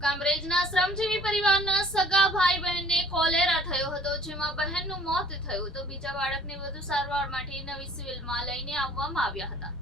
કામરેજના શ્રમજીવી પરિવારના સગા ભાઈ બહેનને કોલેરા થયો હતો, જેમાં બહેનનું મોત થયું તો બીજા બાળકને વધુ સારવાર માટે નવી સિવિલમાં લઈને આવવામાં આવ્યા હતા.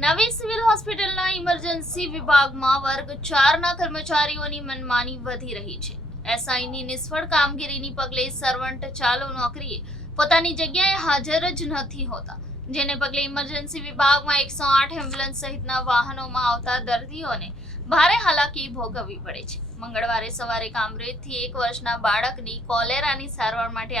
નવી સિવિલ હોસ્પિટલના ઇમરજન્સી વિભાગમાં વર્ગ ચારના કર્મચારીઓની મનમાની વધી રહી છે. એસઆઈની નિષ્ફળ કામગીરીની પગલે સર્વન્ટ ચાલુ નોકરીએ પોતાની જગ્યાએ હાજર જ નથી હોતા. જેને પગલે ઇમરજન્સી વિભાગમાં એકસો આઠ એમ્બ્યુલન્સ સહિતના વાહનોમાં આવતા દર્દીઓને ભારે હાલાકી ભોગવવી પડે છે. મંગળવારે સવારે કામરેજથી એક વર્ષના બાળકની કોલેરાની સારવાર માટે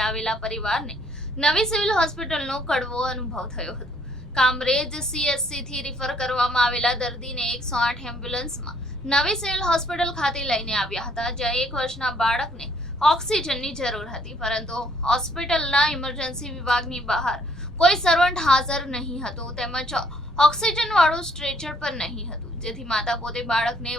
આવેલા પરિવારને નવી સિવિલ હોસ્પિટલનો કડવો અનુભવ થયો હતો. કામરેજ સીએસસીથી રિફર કરવામાં આવેલા દર્દીને એકસો આઠ એમ્બ્યુલન્સમાં નવી સિવિલ હોસ્પિટલ ખાતે લઈને આવ્યા હતા, જ્યાં એક વર્ષના બાળકને ઓક્સિજનની જરૂર હતી, પરંતુ હોસ્પિટલના ઇમરજન્સી વિભાગની બહાર કોઈ સર્વન્ટ હાજર નહીં હતું, તેમજ ઓક્સિજન વાળું સ્ટ્રેચર પર નહીં હતું, જેથી માતા પોતે બાળકને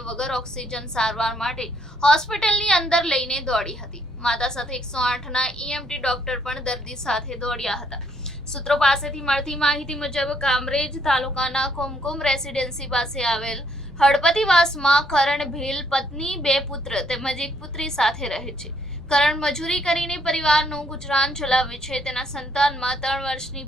વગર ઓક્સિજન સારવાર માટે હોસ્પિટલની અંદર લઈને દોડી હતી. માતા સાથે એકસો આઠના ઈએમટી ડોક્ટર પણ દર્દી સાથે દોડ્યા હતા. સૂત્રો પાસેથી મળતી માહિતી મુજબ, કામરેજ તાલુકાના કુમકુમ રેસિડેન્સી પાસે આવેલ હળપતિવાસમાં કરણ ભીલ પત્ની, બે પુત્ર તેમજ એક પુત્રી સાથે રહે છે. કરણ મજૂરી કરીને પરિવારનું ગુજરાન ચલાવે છે. તેના સંતાનમાં ત્રણ વર્ષની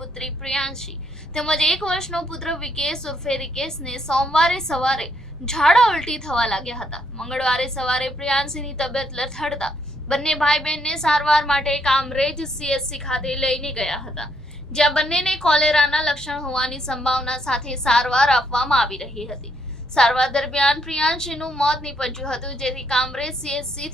પુત્રી પ્રિયાંશી તેમજ એક વર્ષનો પુત્ર વિકેશ ઉર્ફે રિકેશને સોમવારે સવારે ઝાડા ઉલટી થવા લાગ્યા હતા. મંગળવારે સવારે પ્રિયાંશીની તબિયત લથડતા બંને ભાઈ બહેનને સારવાર માટે કામરેજ સીએસસી ખાતે લઈને ગયા હતા. જ્યાં બંનેને કોલેરાના લક્ષણ હોવાની સંભાવના સાથે સારવાર આપવામાં આવી રહી હતી. સારવાર દરમિયાન પ્રિયાંશીનું મોત નીપજ્યું હતું, જેથી કામરેજ સીએસસી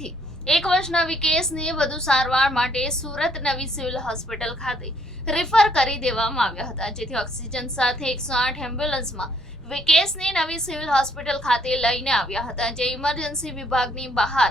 થી એક વર્ષના વિકેશને વધુ સારવાર માટે સુરત નવી સિવિલ હોસ્પિટલ ખાતે રિફર કરી દેવામાં આવ્યા હતા. જેથી ઓક્સિજન સાથે એકસો આઠ એમ્બ્યુલન્સમાં વિકેશને નવી સિવિલ હોસ્પિટલ ખાતે લઈને આવ્યા હતા. જે ઇમરજન્સી વિભાગની બહાર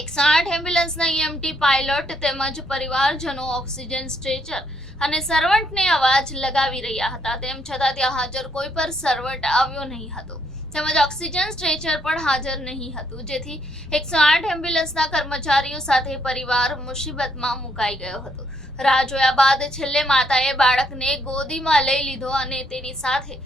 એકસો આઠ એમ્બ્યુલન્સના ઈએમટી પાયલોટ તેમજ પરિવારજનો, ઓક્સિજન સ્ટ્રેચર અને સર્વન્ટને અવાજ લગાવી રહ્યા હતા. તેમ છતાં ત્યાં હાજર કોઈ પર સર્વન્ટ આવ્યો નહીં હતો. તેમજ ઓક્સિજન સ્ટ્રેચર પણ હાજર નહીં હતું. જેથી એકસો આઠ એમ્બ્યુલન્સના કર્મચારીઓ સાથે પરિવાર મુસીબતમાં મુકાઈ ગયો હતો. રાહ જોયા બાદ છેલ્લે માતાએ બાળકને ગોદીમાં લઈ લીધો અને તેની સાથે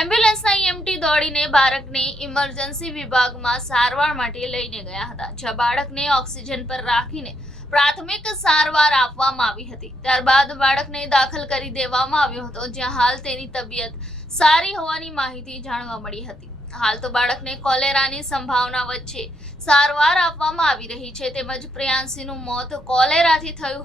એમ્બ્યુલન્સના ઈએમટી દોડીને બાળકને ઇમરજન્સી વિભાગમાં સારવાર માટે લઈને ગયા હતા. જ્યાં બાળકને ઓક્સિજન પર રાખીને પ્રાથમિક સારવાર આપવામાં આવી હતી. ત્યારબાદ બાળકને દાખલ કરી દેવામાં આવ્યો હતો, જ્યાં હાલ તેની તબિયત સારી હોવાની માહિતી જાણવા મળી હતી. હાલ તો બાળકને કોલેરાની સંભાવના વચ્ચે સારવાર આપવામાં આવી રહી છે, તેમજ પ્રિયાંશીનું મોત કોલેરાથી થયું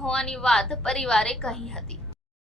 હોવાની વાત પરિવારે કહી હતી.